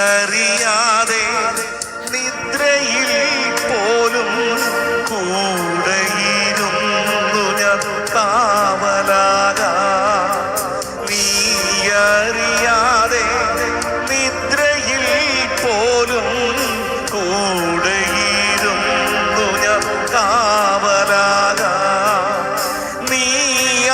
അറിയാതെ നിദ്രയിൽ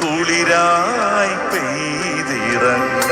കുളിരായി പെയ്തിറങ്ങ.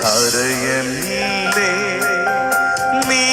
കരയല്ലേ നീ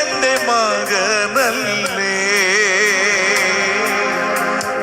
എന്റെ മകനല്ലേ?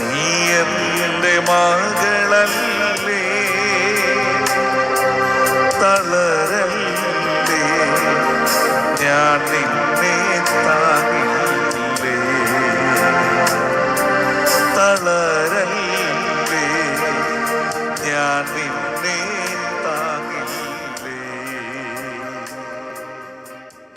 നീ മകൻ